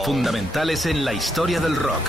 Fundamentales en la historia del rock.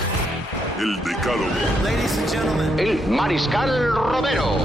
El Decálogo. El mariscal Romero.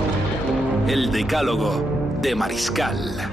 El decálogo de Mariscal.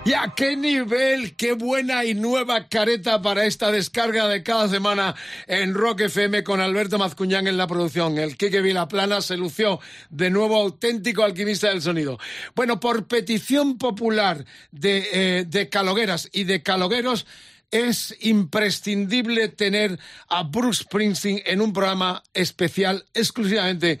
¿Y a qué nivel? ¡Qué buena y nueva careta para esta descarga de cada semana en Rock FM con Alberto Mazcuñán en la producción! El Quique Vilaplana se lució de nuevo auténtico alquimista del sonido. Bueno, por petición popular de, eh, de calogueras y de calogueros, es imprescindible tener a Bruce Springsteen en un programa especial exclusivamente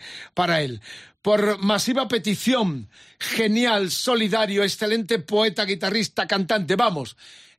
para él. Por masiva petición, genial, solidario, excelente poeta, guitarrista, cantante, vamos,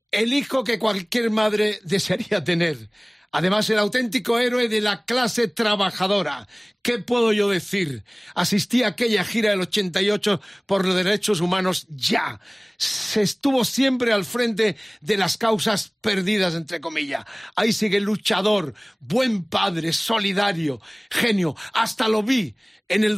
el hijo que cualquier madre desearía tener. Además, el auténtico héroe de la clase trabajadora. ¿Qué puedo yo decir? Asistí a aquella gira del 88 por los derechos humanos ya. Se estuvo siempre al frente de las causas perdidas, entre comillas. Ahí sigue luchador, buen padre, solidario, genio. Hasta lo vi en el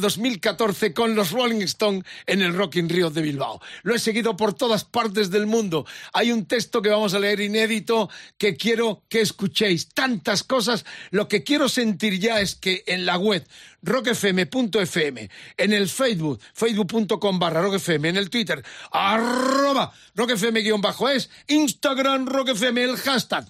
2014 con los Rolling Stones en el Rock in Rio de Bilbao. Lo he seguido por todas partes del mundo. Hay un texto que vamos a leer inédito que quiero que escuchéis. Tantas cosas. Lo que quiero sentir ya es que en la web rockfm.fm, en el Facebook, facebook.com barra rockfm, en el Twitter, arroba rockfm-es, Instagram rockfm, el hashtag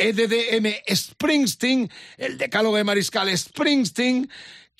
EDDM Springsteen, el decálogo de Mariscal Springsteen,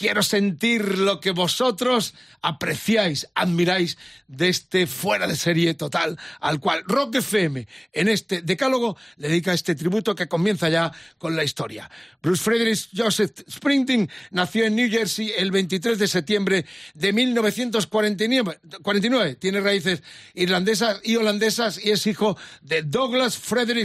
quiero sentir lo que vosotros apreciáis, admiráis de este fuera de serie total al cual Rock FM en este decálogo le dedica este tributo que comienza ya con la historia. Bruce Frederick Joseph Springsteen nació en New Jersey el 23 de septiembre de 1949. Tiene raíces irlandesas y holandesas y es hijo de Douglas Frederick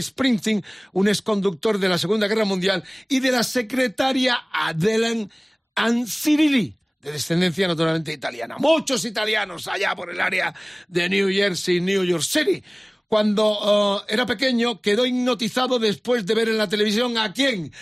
Springsteen, un exconductor de la Segunda Guerra Mundial y de la secretaria Adelaide Ancirili, de descendencia naturalmente italiana. Muchos italianos allá por el área de New Jersey, New York City. Cuando uh, era pequeño quedó hipnotizado después de ver en la televisión a quién?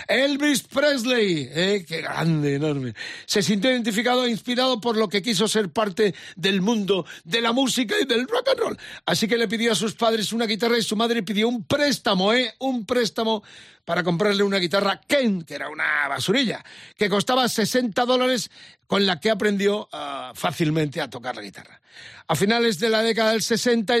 Elvis Presley. ¿eh? Qué grande, enorme. Se sintió identificado e inspirado por lo que quiso ser parte del mundo de la música y del rock and roll. Así que le pidió a sus padres una guitarra y su madre pidió un préstamo, ¿eh? Un préstamo para comprarle una guitarra Ken, que era una basurilla, que costaba 60 dólares, con la que aprendió uh, fácilmente a tocar la guitarra. A finales de la década del 60,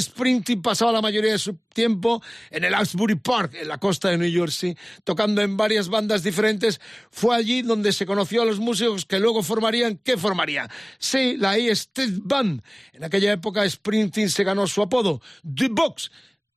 Springsteen pasaba la mayoría de su tiempo en el Asbury Park, en la costa de New Jersey, tocando en varias bandas diferentes. Fue allí donde se conoció a los músicos que luego formarían, ¿qué formarían? Sí, la E Street Band. En aquella época, Springsteen se ganó su apodo, The Box,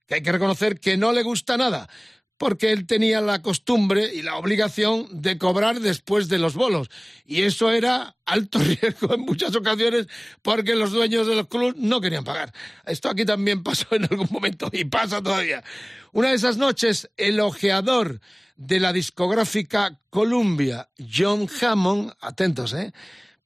que hay que reconocer que no le gusta nada porque él tenía la costumbre y la obligación de cobrar después de los bolos. Y eso era alto riesgo en muchas ocasiones porque los dueños de los clubes no querían pagar. Esto aquí también pasó en algún momento y pasa todavía. Una de esas noches, el ojeador de la discográfica Columbia, John Hammond, atentos, ¿eh?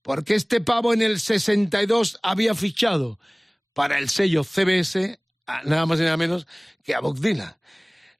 Porque este pavo en el 62 había fichado para el sello CBS, nada más y nada menos que a Bob Dylan.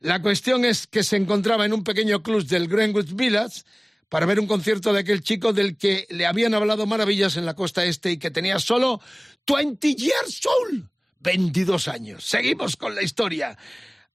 La cuestión es que se encontraba en un pequeño club del Greenwich Village para ver un concierto de aquel chico del que le habían hablado maravillas en la costa este y que tenía solo 20 years old. 22 años. Seguimos con la historia.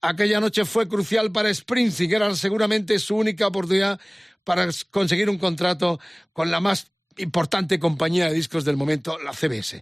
Aquella noche fue crucial para Springsteen, era seguramente su única oportunidad para conseguir un contrato con la más importante compañía de discos del momento, la CBS.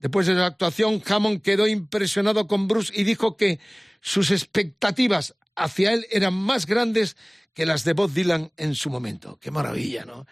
Después de la actuación, Hammond quedó impresionado con Bruce y dijo que sus expectativas hacia él eran más grandes que las de Bob Dylan en su momento. Qué maravilla, ¿no?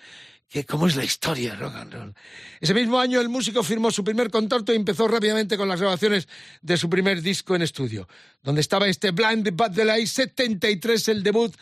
Que cómo es la historia rock and roll. Ese mismo año el músico firmó su primer contrato y empezó rápidamente con las grabaciones de su primer disco en estudio, donde estaba este Blind Bad de la I-73, el debut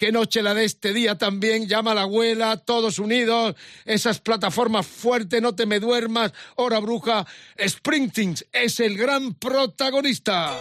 Qué noche la de este día también, llama a la abuela, todos unidos, esas plataformas fuertes, no te me duermas, hora bruja, Springsteen es el gran protagonista.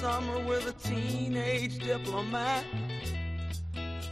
summer with a teenage diplomat.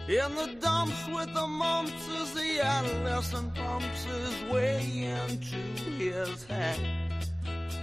In the dumps with the mumps as the adolescent pumps his way into his hat.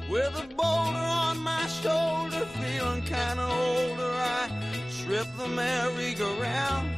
With a boulder on my shoulder, feeling kinda older, I trip the merry-go-round.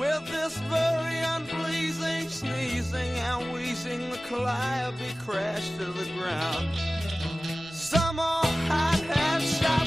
With this very unpleasing sneezing and wheezing, the calliope crashed to the ground. Some old hot hat shop.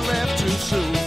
left too soon.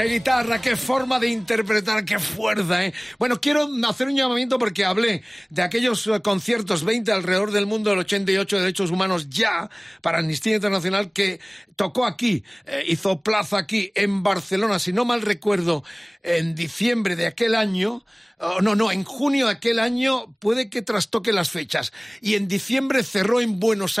Qué guitarra, qué forma de interpretar, qué fuerza, ¿eh? Bueno, quiero hacer un llamamiento porque hablé de aquellos eh, conciertos 20 alrededor del mundo del 88 de derechos humanos ya para Amnistía Internacional que tocó aquí, eh, hizo plaza aquí en Barcelona, si no mal recuerdo, en diciembre de aquel año. Oh, no, no, en junio de aquel año puede que trastoque las fechas. Y en diciembre cerró en Buenos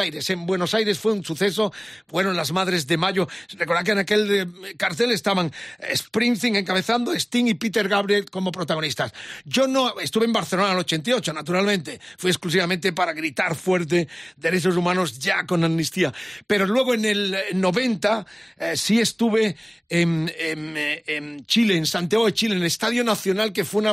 Aires. En Buenos Aires fue un suceso. Fueron las Madres de Mayo. Recordad que en aquel eh, cartel estaban Springsteen encabezando, Sting y Peter Gabriel como protagonistas. Yo no, estuve en Barcelona en el 88, naturalmente. Fue exclusivamente para gritar fuerte derechos humanos ya con amnistía. Pero luego en el 90 eh, sí estuve en, en, Chile, en Santiago de Chile, en el Estadio Nacional, que fue una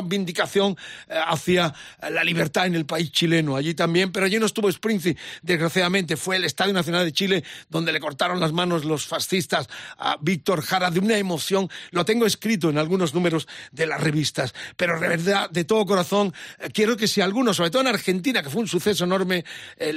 vindicación eh, hacia la libertad en el país chileno. Allí también, pero allí no estuvo Springsteen, desgraciadamente. Fue el Estadio Nacional de Chile donde le cortaron las manos los fascistas a Víctor Jara de una emoción. Lo tengo escrito en algunos números de las revistas. Pero verdad, de todo corazón, eh, quiero que si alguno, sobre todo en Argentina, que fue un suceso enorme,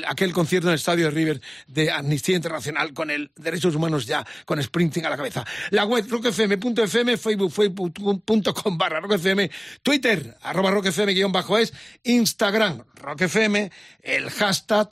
aquel concierto en el Estadio de River de Amnistía Internacional con el Derechos Humanos ya, con Springsteen a la cabeza. La web rockfm.fm, facebook.com barra rockfm, Twitter, arroba rockfm guion bajo es, Instagram, rockfm, el hashtag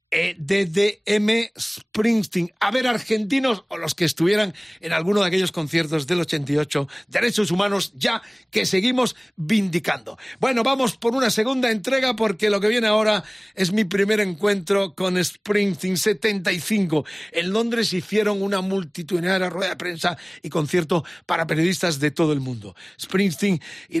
EDDM Springsteen. A ver, argentinos o los que estuvieran en alguno de aquellos conciertos del 88, derechos humanos ya que seguimos vindicando. Bueno, vamos por una segunda entrega porque lo que viene ahora es mi primer encuentro con Springsteen 75. En Londres hicieron una multitudinaria rueda de prensa y concierto para periodistas de todo el mundo. Springsteen y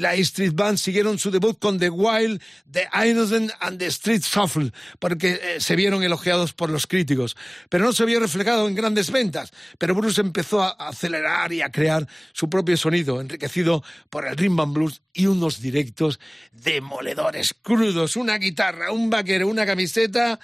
la Street Band siguieron su debut con The Wild, The Innocent and The Street Shuffle porque eh, se vieron elogiados por los críticos, pero no se había reflejado en grandes ventas. Pero Bruce empezó a acelerar y a crear su propio sonido, enriquecido por el rhythm and blues y unos directos demoledores, crudos, una guitarra, un vaquero, una camiseta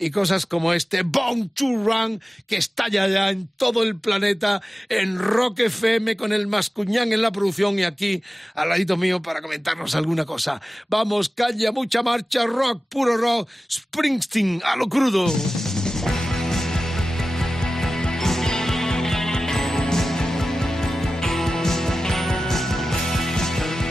y cosas como este Born to Run que estalla ya en todo el planeta en Rock FM con el Mascuñán en la producción y aquí al ladito mío para comentarnos alguna cosa. Vamos, calle, mucha marcha, rock, puro rock, Springsteen a lo crudo.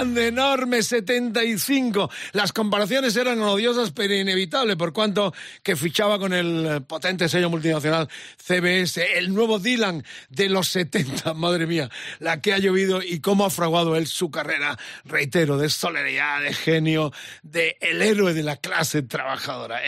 Grande, enorme, 75. Las comparaciones eran odiosas pero inevitables, por cuanto que fichaba con el potente sello multinacional CBS, el nuevo Dylan de los 70. Madre mía, la que ha llovido y cómo ha fraguado él su carrera, reitero, de solidaridad, de genio, de el héroe de la clase trabajadora.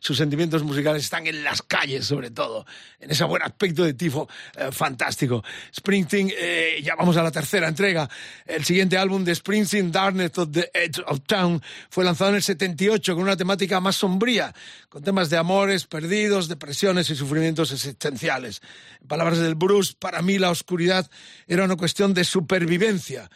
sus sentimientos musicales están en las calles, sobre todo, en ese buen aspecto de tifo eh, fantástico. Springsteen, eh, ya vamos a la tercera entrega. El siguiente álbum de Springsteen, Darkness of the Edge of Town, fue lanzado en el 78 con una temática más sombría, con temas de amores perdidos, depresiones y sufrimientos existenciales. En palabras del Bruce, para mí la oscuridad era una cuestión de supervivencia.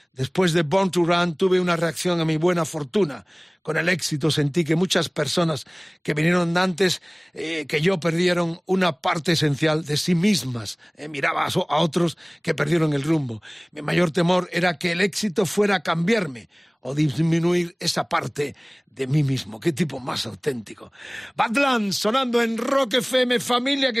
Después de Born to Run tuve una reacción a mi buena fortuna con el éxito sentí que muchas personas que vinieron antes eh, que yo perdieron una parte esencial de sí mismas. Eh, miraba a, otros que perdieron el rumbo. Mi mayor temor era que el éxito fuera a cambiarme o disminuir esa parte de mí mismo. Qué tipo más auténtico. Badlands sonando en Rock FM, familia que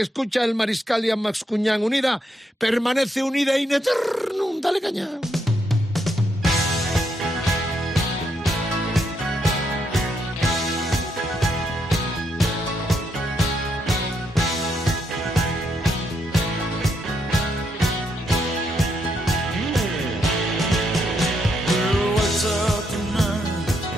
escucha el Mariscal y a Max Cuñán unida, permanece unida in eternum. Dale caña.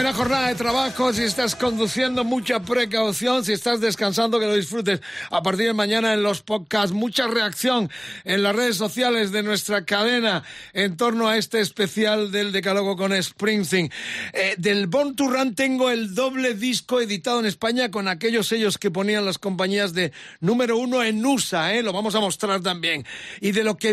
Buena jornada de trabajo. Si estás conduciendo, mucha precaución. Si estás descansando, que lo disfrutes. A partir de mañana en los podcasts, mucha reacción en las redes sociales de nuestra cadena en torno a este especial del Decálogo con Springsteen. Eh, del Born to tengo el doble disco editado en España con aquellos sellos que ponían las compañías de número uno en USA. Eh, lo vamos a mostrar también. Y de lo que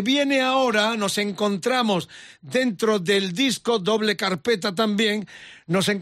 viene ahora, nos encontramos dentro del disco, doble carpeta también nos encontramos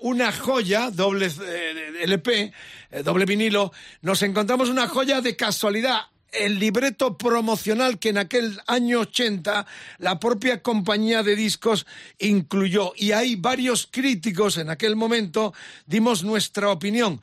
una joya, doble eh, LP, eh, doble vinilo, nos encontramos una joya de casualidad el libreto promocional que en aquel año 80 la propia compañía de discos incluyó. Y hay varios críticos en aquel momento, dimos nuestra opinión.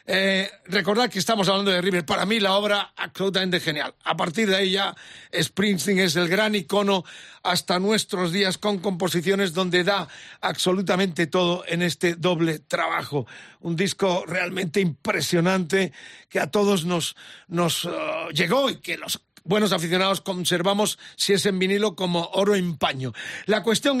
Eh, recordad que estamos hablando de River. Para mí la obra absolutamente genial. A partir de ahí ya Springsteen es el gran icono hasta nuestros días con composiciones donde da absolutamente todo en este doble trabajo. Un disco realmente impresionante que a todos nos, nos uh, llegó y que los buenos aficionados conservamos, si es en vinilo, como oro en paño. La cuestión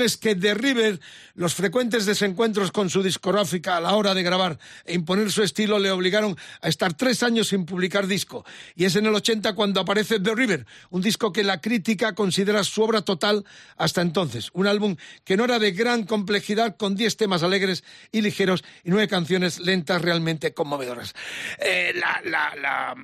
es que de River, los frecuentes desencuentros con su discográfica a la hora de grabar e imponer su estilo le obligaron a estar tres años sin publicar disco. Y es en el 80 cuando aparece The River, un disco que la crítica considera su obra total hasta entonces. Un álbum que no era de gran complejidad, con diez temas alegres y ligeros y nueve canciones lentas realmente conmovedoras. Eh, la, la, la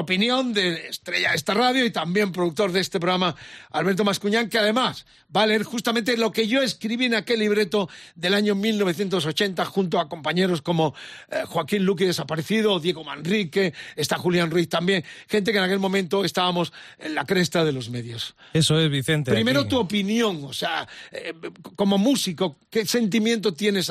opinión de estrella de esta radio y también productor de este programa, Alberto Mascuñán, que además va a leer justamente lo que yo escribí en aquel libreto del año 1980 junto a compañeros como eh, Joaquín Luque desaparecido, Diego Manrique, está Julián Ruiz también, gente que en aquel momento estábamos en la cresta de los medios. Eso es, Vicente. Primero aquí. tu opinión, o sea, eh, como músico, ¿qué sentimiento tienes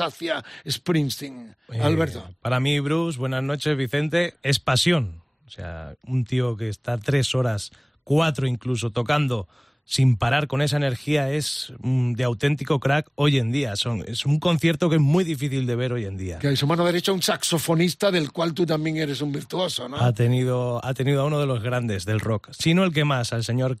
hacia Springsteen, Eh, Alberto? Para mí, Bruce, buenas noches, Vicente, es pasión. O sea, un tío que está tres horas, cuatro incluso, tocando sin parar con esa energía es mm, de auténtico crack hoy en día. Son, es un concierto que es muy difícil de ver hoy en día. Que hay su mano derecha un saxofonista del cual tú también eres un virtuoso, ¿no? Ha tenido, ha tenido a uno de los grandes del rock, si no el que más, al señor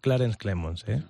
Clarence Clemons. ¿eh?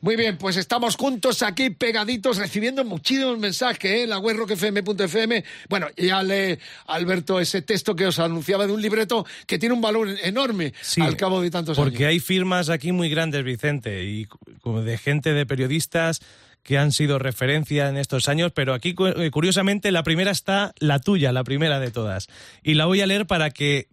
Muy bien, pues estamos juntos aquí pegaditos recibiendo muchísimos mensajes, ¿eh? La web rockfm.fm. Bueno, ya lee Alberto ese texto que os anunciaba de un libreto que tiene un valor enorme Sí, al cabo de tantos Porque años. hay firmas aquí muy grandes, Vicente, y como de gente, de periodistas que han sido referencia en estos años, pero aquí eh, curiosamente la primera está la tuya, la primera de todas. Y la voy a leer para que,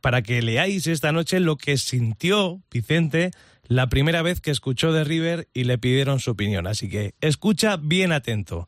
para que leáis esta noche lo que sintió Vicente la primera vez que escuchó de River y le pidieron su opinión. Así que escucha bien atento.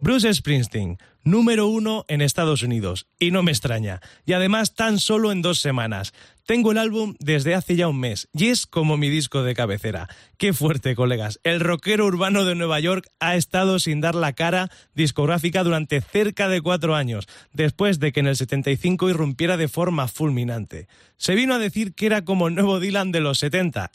Bruce Springsteen, número uno en Estados Unidos, y no me extraña, y además tan solo en dos semanas. Tengo el álbum desde hace ya un mes, y es como mi disco de cabecera. Qué fuerte, colegas. El rockero urbano de Nueva York ha estado sin dar la cara discográfica durante cerca de cuatro años, después de que en el 75 irrumpiera de forma fulminante. Se vino a decir que era como el nuevo Dylan de los 70.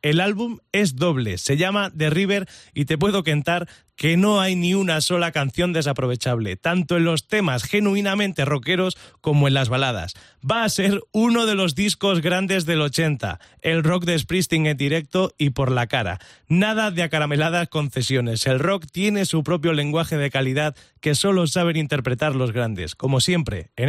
El álbum es doble, se llama The River, y te puedo cantar que no hay ni una sola canción desaprovechable, tanto en los temas genuinamente rockeros como en las baladas. Va a ser uno de los discos grandes del 80, el rock de Springsteen en directo y por la cara. Nada de acarameladas concesiones, el rock tiene su propio lenguaje de calidad que solo saben interpretar los grandes. Como siempre, en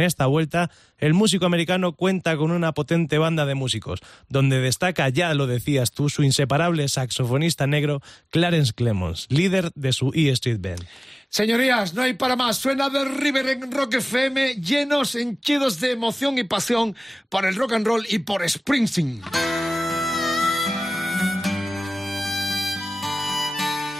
esta vuelta, el músico americano cuenta con una potente banda de músicos, donde destaca, ya lo decías tú, su inseparable saxofonista negro Clarence Clemons, líder de su E Street Band. Señorías, no hay para más. Suena de River en Rock FM, llenos, henchidos de emoción y pasión por el rock and roll y por Springsteen.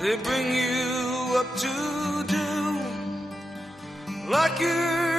They bring you up to do like your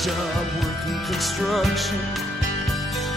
job working construction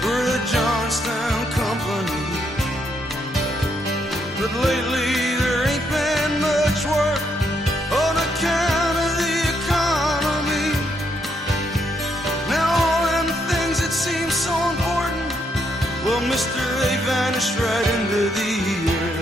for the Johnstown Company. But lately there ain't been much work on account of the economy. Now all them things that seem so important, well, mister, they vanished right into the air.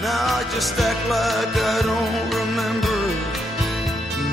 Now I just act like I don't remember.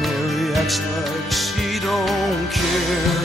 Mary acts like don't care.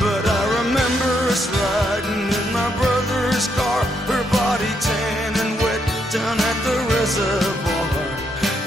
But I remember us riding in my brother's car, her body tan and wet down at the reservoir.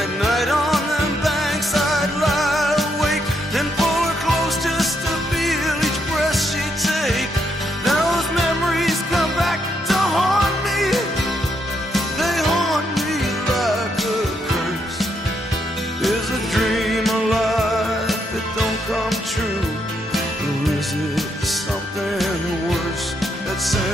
At night on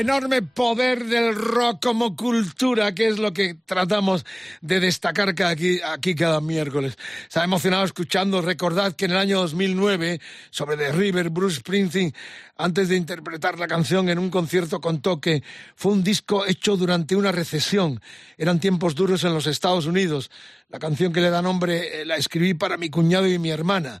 enorme poder del rock como cultura, que es lo que tratamos de destacar cada aquí, aquí cada miércoles. Se ha emocionado escuchando, recordad que en el año 2009, sobre The River, Bruce Springsteen, antes de interpretar la canción en un concierto contó que fue un disco hecho durante una recesión. Eran tiempos duros en los Estados Unidos. La canción que le da nombre eh, la escribí para mi cuñado y mi hermana.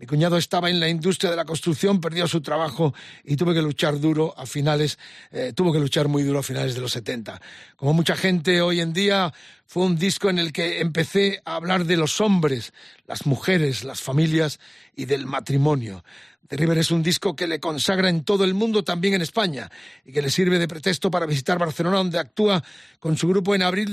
Mi cuñado estaba en la industria de la construcción, perdió su trabajo y tuve que luchar duro a finales, eh, tuvo que luchar muy duro a finales de los 70. Como mucha gente hoy en día, fue un disco en el que empecé a hablar de los hombres, las mujeres, las familias y del matrimonio. The River es un disco que le consagra en todo el mundo, también en España, y que le sirve de pretexto para visitar Barcelona, donde actúa con su grupo en abril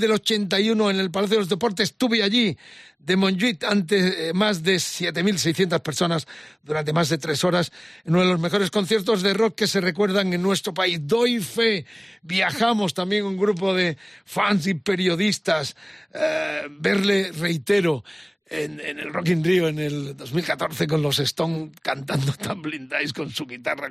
del 81 en el Palacio de los Deportes. Estuve allí, de Montjuic, ante eh, más de 7.600 personas durante más de tres horas, en uno de los mejores conciertos de rock que se recuerdan en nuestro país. Doy fe, viajamos también un grupo de fans y periodistas. Eh, verle, reitero, en, el Rock in Rio en el 2014 con los Stone cantando Tumbling Dice con su guitarra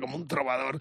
como un trovador.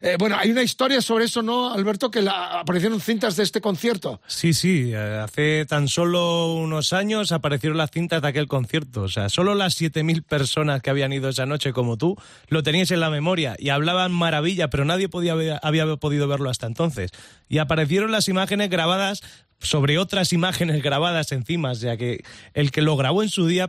Eh, bueno, hay una historia sobre eso, ¿no, Alberto? Que aparecieron cintas de este concierto. Sí, sí, eh, hace tan solo unos años aparecieron las cintas de aquel concierto. O sea, solo las 7.000 personas que habían ido esa noche como tú lo teníais en la memoria y hablaban maravilla, pero nadie podía había podido verlo hasta entonces. Y aparecieron las imágenes grabadas sobre otras imágenes grabadas encima. O sea que el que lo grabó en su día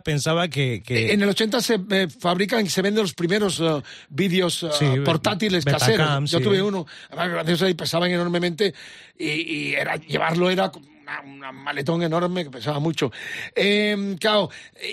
pensaba que. que... En el 80 se eh, fabrican y se venden los primeros uh, vídeos uh, Sí, portátiles Betacam, caseros. Yo sí. tuve uno, gracias a Dios, pesaban enormemente y, y era, llevarlo era una maletón enorme que pesaba mucho. Eh,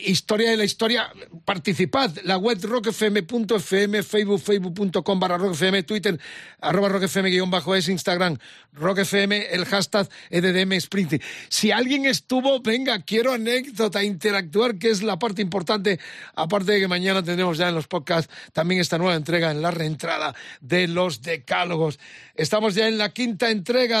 historia de la historia, participad. La web rockfm.fm, facebook, facebook.com barra rockfm, twitter, arroba rockfm guion bajo es, Instagram, rockfm, el hashtag EDDM Sprint. Si alguien estuvo, venga, quiero anécdota, interactuar, que es la parte importante, aparte de que mañana tendremos ya en los podcasts también esta nueva entrega en la reentrada de los decálogos. Estamos ya en la quinta entrega,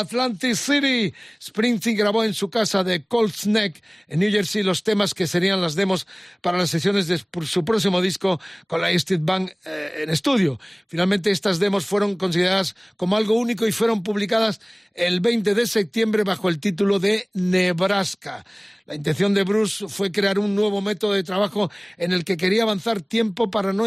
Atlantic City. Springsteen grabó en su casa de Colts Neck, en New Jersey, los temas que serían las demos para las sesiones de su próximo disco con la Street Band eh, en estudio. Finalmente, estas demos fueron consideradas como algo único y fueron publicadas el 20 de septiembre bajo el título de Nebraska. La intención de Bruce fue crear un nuevo método de trabajo en el que quería avanzar tiempo para no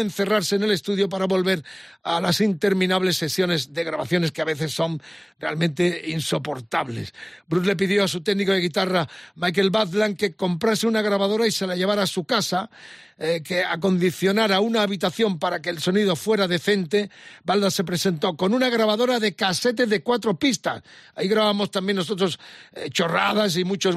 encerrarse en el estudio para volver a las interminables sesiones de grabaciones que a veces son realmente insoportables. Bruce le pidió a su técnico de guitarra, Michael Badland, que comprase una grabadora y se la llevara a su casa, eh, que acondicionara una habitación para que el sonido fuera decente. Balda se presentó con una grabadora de casetes de cuatro pistas. Ahí grabamos también nosotros eh, chorradas y muchos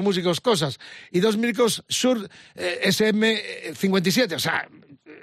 músicos cosas. Y dos micros Shure eh, SM57, o sea,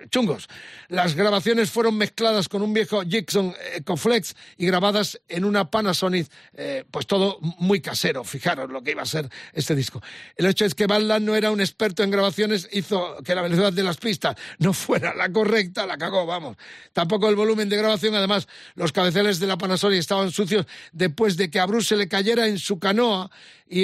chungos. Las grabaciones fueron mezcladas con un viejo Gibson Ecoflex y grabadas en una Panasonic, eh, pues todo muy casero. Fijaros lo que iba a ser este disco. El hecho es que Baldan no era un experto en grabaciones, hizo que la velocidad de las pistas no fuera la correcta, la cagó, vamos. Tampoco el volumen de grabación, además, los cabeceles de la Panasonic estaban sucios después de que a Bruce se le cayera en su canoa y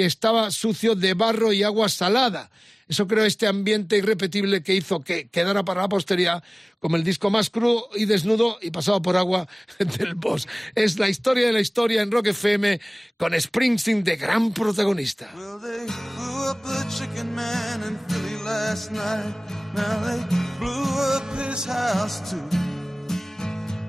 estaba sucio de barro y agua salada. Eso creó este ambiente irrepetible que hizo que quedara para la posteridad como el disco más crudo y desnudo y pasado por agua del boss. Es la historia de la historia en Rock FM con Springsteen de gran protagonista.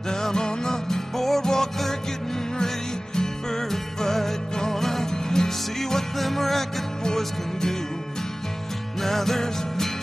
Down on the boardwalk, they're getting ready for a fight. Gonna see what them racket boys can do. Now there's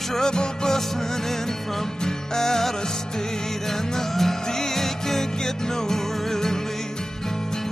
trouble busting in from out of state, and the DA can't get no relief.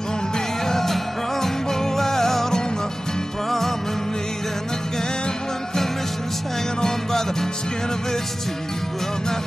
Gonna be a rumble out on the promenade, and the gambling commission's hanging on by the skin of its teeth. Well, now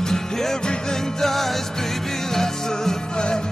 everything dies, baby, that's a fact.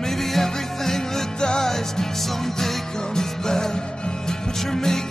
Maybe everything that dies someday comes back. Put your makeup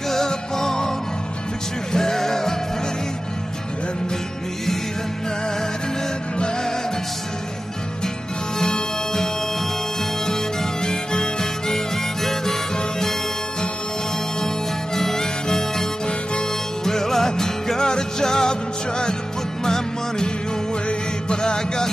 tried to put my money away, but I got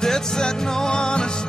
debts that no honest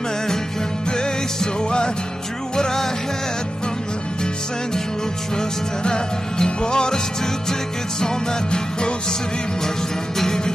man can pay. So I drew what I had from the Central Trust and I bought us two tickets on that Close City bus. Now, baby,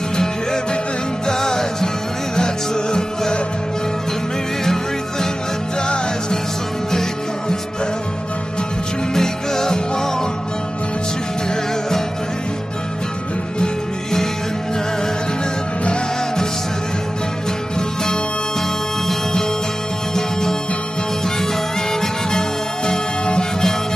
everything dies, honey, that's a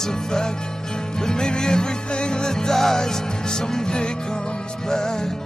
that's a fact. But maybe everything that dies someday comes back.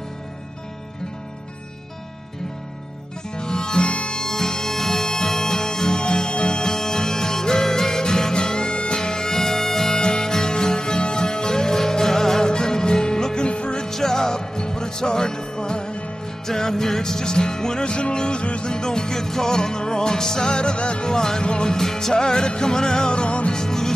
I've been looking for a job, but it's hard to find. Down here, it's just winners and losers, and don't get caught on the wrong side of that line. Well, I'm tired of coming out on this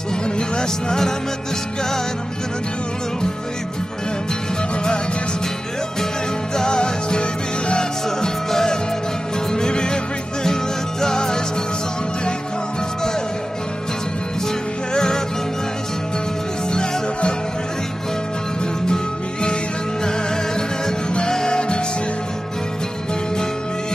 So, honey, last night I met this guy and I'm gonna do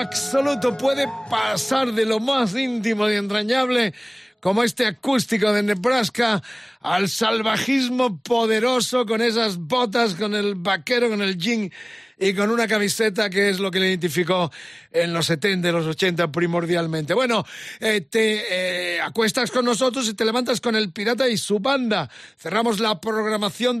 absoluto puede pasar de lo más íntimo y entrañable como este acústico de Nebraska al salvajismo poderoso con esas botas, con el vaquero, con el jean y con una camiseta que es lo que le identificó en los 70 y los 80 primordialmente. Bueno, eh, te eh, acuestas con nosotros y te levantas con el Pirata y su banda. Cerramos la programación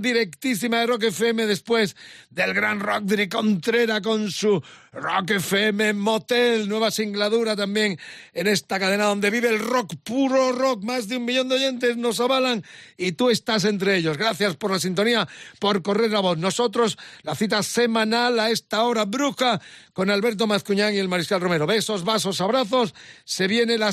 directísima de Rock FM después del gran rock de Contrera con su Rock FM Motel, nueva singladura también en esta cadena donde vive el rock, puro rock. Más de un millón de oyentes nos avalan y tú estás entre ellos. Gracias por la sintonía, por correr la voz. Nosotros, la cita semanal a esta hora bruja con Alberto Mazcuñán y el Mariscal Romero. Besos, vasos, abrazos. Se viene la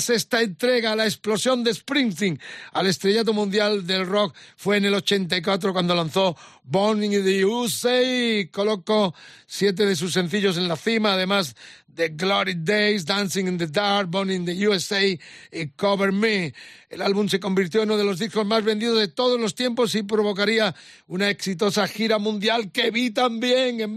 sexta entrega, la explosión de Springsteen al estrellato mundial del rock. Fue en el 84 cuando lanzó Born in the USA. Colocó siete de sus sencillos en la cima, además de Glory Days, Dancing in the Dark, Born in the USA y Cover Me. El álbum se convirtió en uno de los discos más vendidos de todos los tiempos y provocaría una exitosa gira mundial que vi también en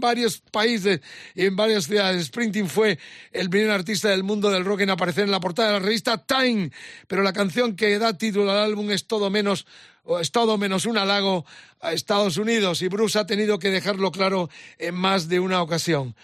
varios países y en varias ciudades. Springsteen fue el primer artista del mundo del rock en aparecer en la portada de la revista Time, pero la canción que da título al álbum es todo menos o es todo menos un halago a Estados Unidos y Bruce ha tenido que dejarlo claro en más de una ocasión.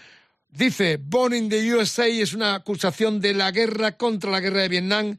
Dice, Born in the USA es una acusación de la guerra contra la guerra de Vietnam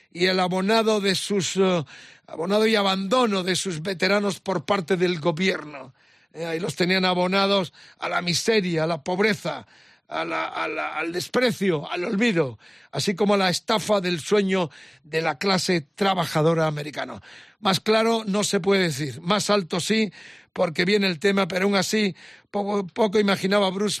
y el abonado de sus eh, abonado y abandono de sus veteranos por parte del gobierno. Eh, ahí los tenían abonados a la miseria, a la pobreza, a al desprecio, al olvido, así como a la estafa del sueño de la clase trabajadora americana. Más claro no se puede decir, más alto sí, porque viene el tema, pero aún así poco, poco imaginaba Bruce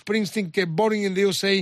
Springsteen que Boring in the USA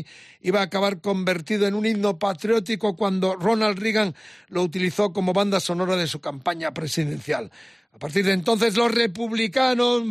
iba a acabar convertido en un himno patriótico cuando Ronald Reagan lo utilizó como banda sonora de su campaña presidencial. A partir de entonces los republicanos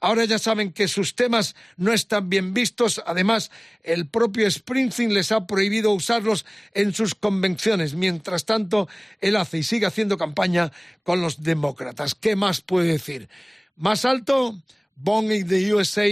Ahora ya saben que sus temas no están bien vistos. Además, el propio Springsteen les ha prohibido usarlos en sus convenciones. Mientras tanto, él hace y sigue haciendo campaña con los demócratas. ¿Qué más puede decir? Más alto, Born in the USA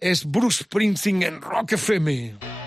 es Bruce Springsteen en Rock FM.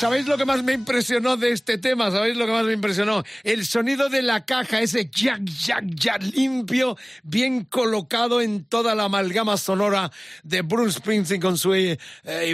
¿Sabéis lo que más me impresionó de este tema? ¿Sabéis lo que más me impresionó? El sonido de la caja, ese jack, jack, jack limpio, bien colocado en toda la amalgama sonora de Bruce Springsteen con su eh,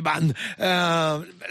band. Eh,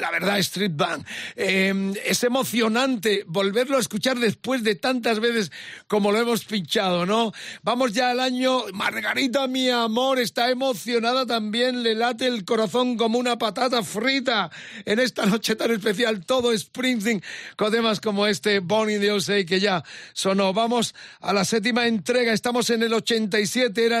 la verdad, Street Band. Eh, es emocionante volverlo a escuchar después de tantas veces como lo hemos pinchado, ¿no? Vamos ya al año. Margarita, mi amor, está emocionada también. Le late el corazón como una patata frita en esta noche tan especial. Todo Springsteen con temas como este Bonnie de USA que ya sonó. Vamos a la séptima entrega. Estamos en el 87. Era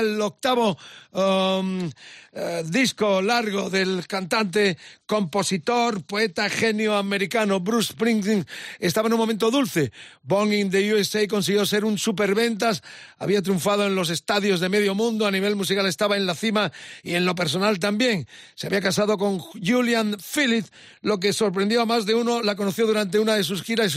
el octavo um, eh, disco largo del cantante, compositor, poeta, genio americano Bruce Springsteen estaba en un momento dulce. Born in the USA consiguió ser un superventas, había triunfado en los estadios de medio mundo, a nivel musical estaba en la cima y en lo personal también. Se había casado con Julian Phillips, lo que sorprendió a más de uno, la conoció durante una de sus giras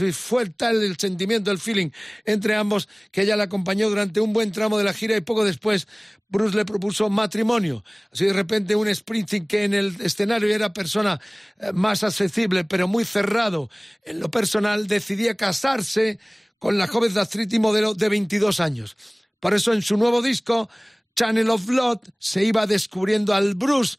y fue tal el sentimiento, el feeling entre ambos que ella la acompañó durante un buen tramo de la gira y poco después Bruce le propuso matrimonio. Así de repente un Springsteen que en el escenario era persona eh, más accesible, pero muy cerrado en lo personal, decidía casarse con la joven actriz y modelo de 22 años. Por eso en su nuevo disco, Channel of Blood, se iba descubriendo al Bruce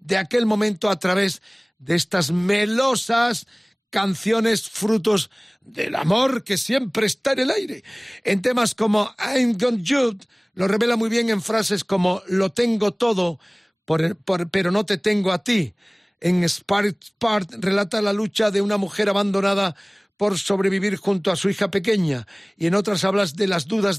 de aquel momento a través de estas melosas canciones frutos del amor que siempre está en el aire. En temas como I'm Gone Jude, lo revela muy bien en frases como lo tengo todo, pero no te tengo a ti. En Spark Part relata la lucha de una mujer abandonada por sobrevivir junto a su hija pequeña y en otras hablas de las dudas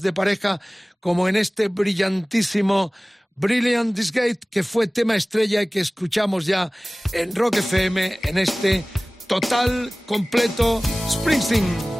de pareja como en este brillantísimo Brilliant Disgate que fue tema estrella y que escuchamos ya en Rock FM en este total completo Springsteen.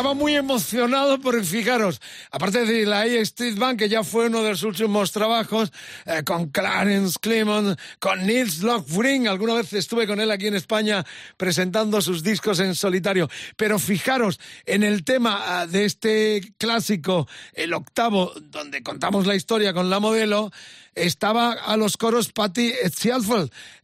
Estaba muy emocionado porque, fijaros, aparte de la A Street Band, que ya fue uno de los últimos trabajos, eh, con Clarence Clement, con Nils Lockbring, alguna vez estuve con él aquí en España presentando sus discos en solitario. Pero fijaros, en el tema ah, de este clásico, el octavo, donde contamos la historia con la modelo, estaba a los coros Patty Scialfeld,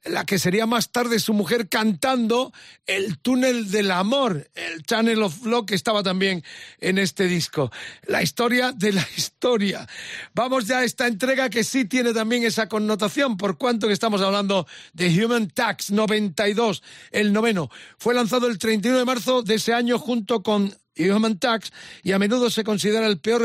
la que sería más tarde su mujer cantando El túnel del amor, el Channel of Love que estaba también en este disco. La historia de la historia. Vamos ya a esta entrega que sí tiene también esa connotación, por cuanto que estamos hablando de Human Tax 92, el noveno. Fue lanzado el 31 de marzo de ese año junto con Human Tax y a menudo se considera el peor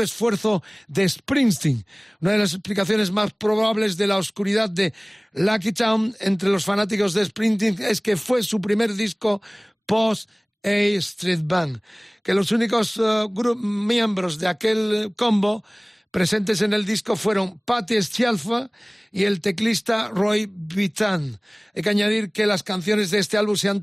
esfuerzo de Springsteen. Una de las explicaciones más probables de la oscuridad de Lucky Town entre los fanáticos de Springsteen es que fue su primer disco post A Street Band, que los únicos uh, miembros de aquel combo presentes en el disco fueron Patti Scialfa y el teclista Roy Vitan. Hay que añadir que las canciones de este álbum se han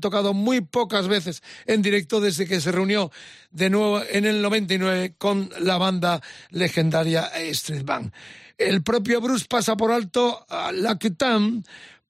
tocado muy pocas veces en directo desde que se reunió de nuevo en el 99 con la banda legendaria Street Band. El propio Bruce pasa por alto a Lucky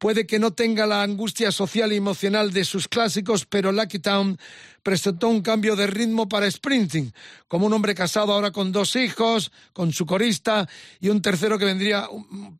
Puede que no tenga la angustia social y emocional de sus clásicos, pero Lucky Town presentó un cambio de ritmo para Sprinting, como un hombre casado ahora con dos hijos, con su corista y un tercero que vendría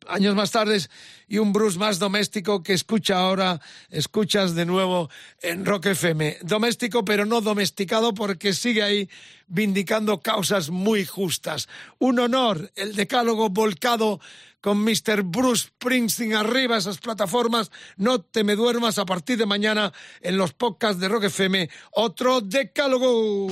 años más tarde y un Bruce más doméstico que escucha ahora, escuchas de nuevo en Rock FM. Doméstico pero no domesticado porque sigue ahí vindicando causas muy justas. Un honor, el decálogo volcado con Mr. Bruce Springsteen arriba esas plataformas. No te me duermas a partir de mañana en los podcasts de Rock FM. Otro decálogo.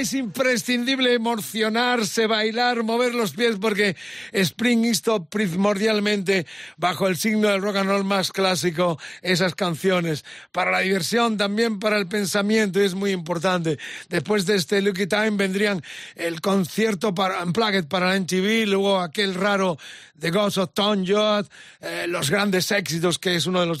Es imprescindible emocionarse, bailar, mover los pies porque Spring hizo primordialmente bajo el signo del rock and roll más clásico esas canciones. Para la diversión, también para el pensamiento y es muy importante. Después de este Lucky Time vendrían el concierto para Unplugged para la MTV, luego aquel raro The Ghost of Tom Joad, eh, los grandes éxitos que es uno de los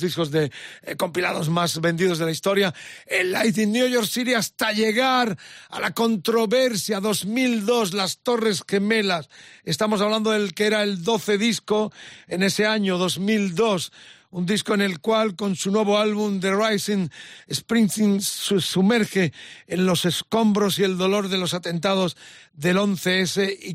discos de eh, compilados más vendidos de la historia, el Light in New York City hasta llegar a la controversia 2002, las Torres Gemelas. Estamos hablando del que era el 12 disco en ese año 2002 un disco en el cual con su nuevo álbum The Rising Springsteen se sumerge en los escombros y el dolor de los atentados del 11S y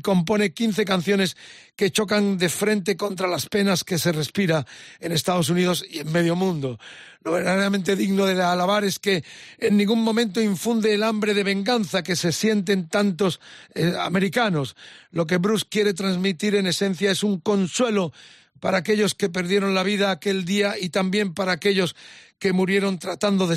compone 15 canciones que chocan de frente contra las penas que se respira en Estados Unidos y en medio mundo. Lo verdaderamente digno de alabar es que en ningún momento infunde el hambre de venganza que se sienten tantos eh, americanos. Lo que Bruce quiere transmitir en esencia es un consuelo para aquellos que perdieron la vida aquel día y también para aquellos que murieron tratando de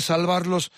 salvarlos,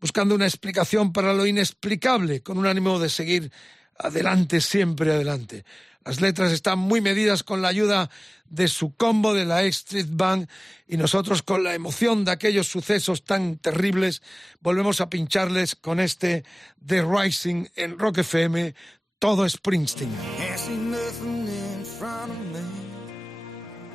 buscando una explicación para lo inexplicable, con un ánimo de seguir adelante, siempre adelante. Las letras están muy medidas con la ayuda de su combo de la Street Band y nosotros con la emoción de aquellos sucesos tan terribles volvemos a pincharles con este The Rising en Rock FM, todo Springsteen.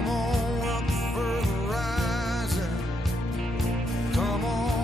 Come on up for the rising. Come on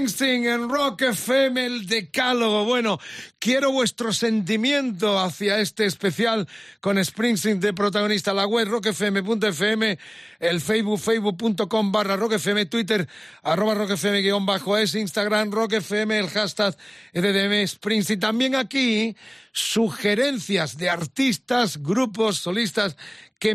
Springsteen en Rock FM, el decálogo. Bueno, quiero vuestro sentimiento hacia este especial con Springsteen de protagonista. La web rockfm.fm, el Facebook, facebook.com barra rockfm, Twitter, arroba rockfm guion bajo es, Instagram, rockfm, el hashtag EDDM Springsteen. También aquí sugerencias de artistas, grupos, solistas que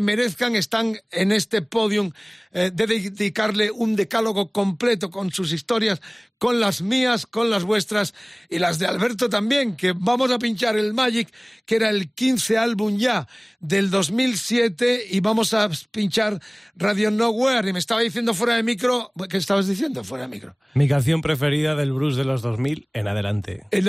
merezcan están en este podium eh, de dedicarle un decálogo completo con sus historias, con las mías, con las vuestras y las de Alberto también, que vamos a pinchar el Magic, que era el 15 álbum ya del 2007 y vamos a pinchar Radio Nowhere. Y me estaba diciendo fuera de micro, ¿qué estabas diciendo fuera de micro? Mi canción preferida del Bruce de los 2000 en adelante. En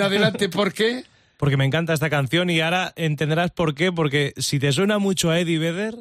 adelante, ¿por qué? porque me encanta esta canción y ahora entenderás por qué, porque si te suena mucho a Eddie Vedder,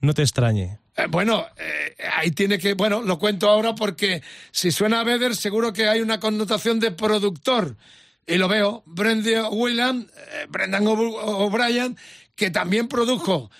no te extrañe. Eh, bueno, eh, ahí tiene que, bueno, lo cuento ahora porque si suena a Vedder seguro que hay una connotación de productor. Y lo veo, Brendan William, eh, Brendan O'Brien, que también produjo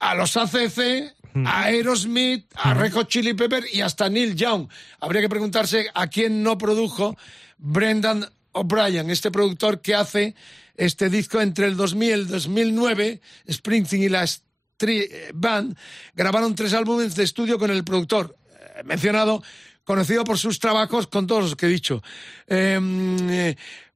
a los ACC, a Aerosmith, a Rejo Chili Pepper y hasta Neil Young. Habría que preguntarse a quién no produjo Brendan O'Brien, este productor que hace este disco entre el 2000 y el 2009, Springsteen y la Street Band grabaron tres álbumes de estudio con el productor eh, mencionado, conocido por sus trabajos con todos los que he dicho. Em, eh,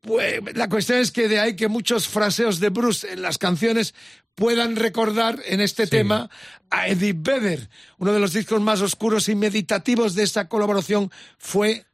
pues, la cuestión es que de ahí que muchos fraseos de Bruce en las canciones puedan recordar en este tema a Eddie Vedder. Uno de los discos más oscuros y meditativos de esta colaboración fue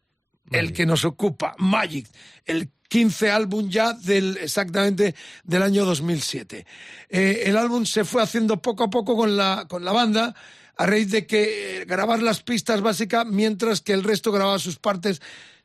el que nos ocupa, Magic, el 15 álbum ya del exactamente del año 2007. Eh, el álbum se fue haciendo poco a poco con la, con la banda a raíz de que eh, grabar las pistas básicas mientras que el resto grababa sus partes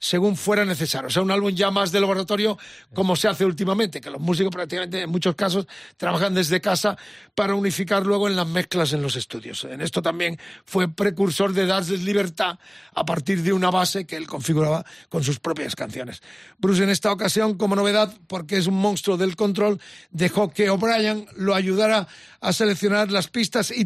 según fuera necesario. O sea, un álbum ya más de laboratorio como se hace últimamente, que los músicos prácticamente en muchos casos trabajan desde casa para unificar luego en las mezclas en los estudios. En esto también fue precursor de darles libertad a partir de una base que él configuraba con sus propias canciones. Bruce en esta ocasión, como novedad, porque es un monstruo del control, dejó que O'Brien lo ayudara a seleccionar las pistas y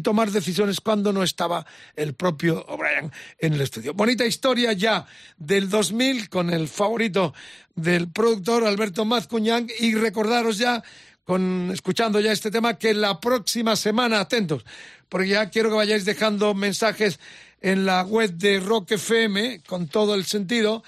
tomar decisiones cuando no estaba el propio O'Brien en el estudio. Bonita historia ya del 2000 con el favorito del productor Alberto Mazcuñán y recordaros ya con escuchando ya este tema que la próxima semana atentos porque ya quiero que vayáis dejando mensajes en la web de Rock FM con todo el sentido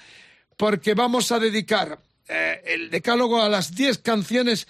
porque vamos a dedicar eh, el decálogo a las 10 canciones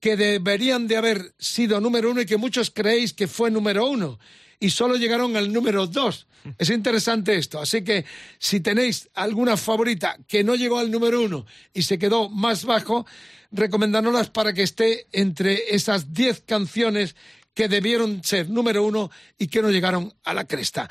que deberían de haber sido número uno y que muchos creéis que fue número uno y solo llegaron al número dos. Es interesante esto. Así que si tenéis alguna favorita que no llegó al número uno y se quedó más bajo, recomendándolas para que esté entre esas diez canciones que debieron ser número uno y que no llegaron a la cresta.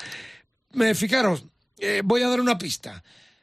fijaros, eh, voy a dar una pista.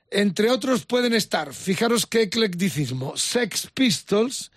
Entre otros pueden estar, fijaros qué eclecticismo, Sex Pistols,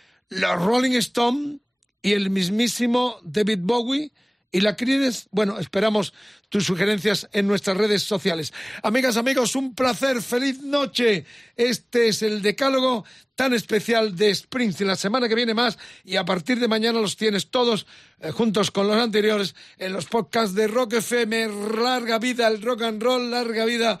los Rolling Stones y el mismísimo David Bowie, ¿Y la crees? Bueno, esperamos tus sugerencias en nuestras redes sociales. Amigas, amigos, un placer, feliz noche. Este es el decálogo tan especial de Springsteen. La semana que viene más y a partir de mañana los tienes todos eh, juntos con los anteriores en los podcasts de Rock FM. Larga vida el rock and roll, larga vida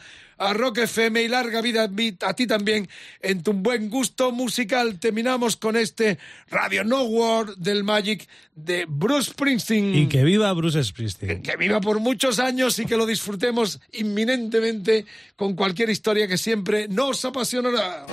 a Rock FM y larga vida a ti también en tu buen gusto musical. Terminamos con este Radio No World del Magic de Bruce Springsteen. Y que viva Bruce Springsteen. Que viva por muchos años y que lo disfrutemos inminentemente con cualquier historia que siempre nos apasionará.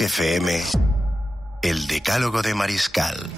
FM, el decálogo de Mariscal.